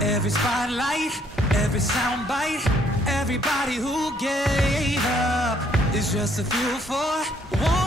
Every spotlight, every soundbite, everybody who gave up is just a fuel for one.